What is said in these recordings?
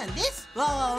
ちゃんです。わーわ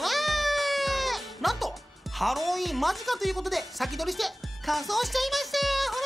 ーなんとハロウィン間近ということで先取りして仮装しちゃいましたほ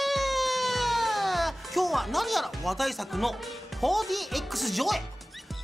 ら今日は何やら話題作の 4DX 上映。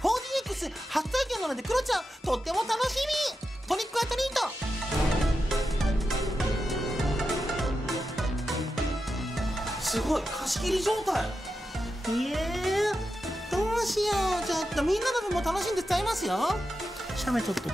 4DX 初体験なのでクロちゃんとっても楽しみ。トニックアトリート。すごい貸し切り状態。いえどうしよう。ちょっとみんなの分も楽しんで伝えますよ。写メ撮っとこう。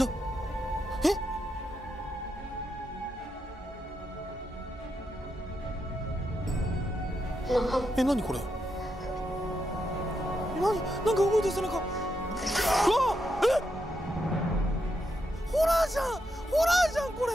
あえ？え、なにこれ？えなになんか動いてる背中。うわ！え？ホラーじゃん！ホラーじゃんこれ！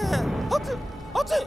熱い！熱い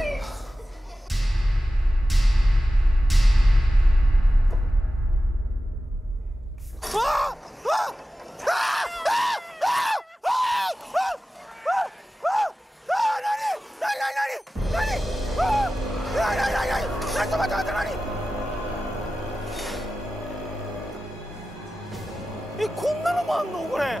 えこんなのもあんの？これ。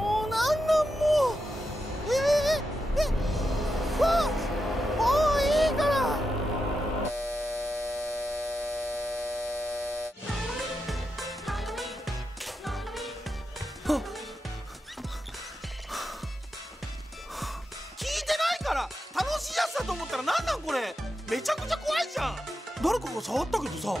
楽しいやつだと思ったらなんなんこれめちゃくちゃ怖いじゃん誰かが触ったけどさ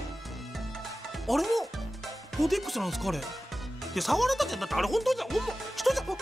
あれもコーデックスなんですかあれで触れたじゃんだってあれ本当じゃんほんま人じゃんあ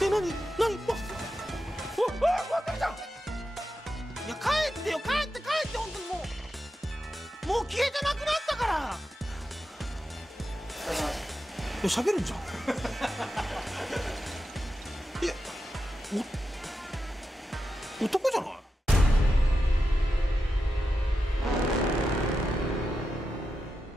え何何わわわ怖ってるじゃんいや帰ってよ帰って帰って本当にもうもう消えてなくなったからいや喋るんじゃん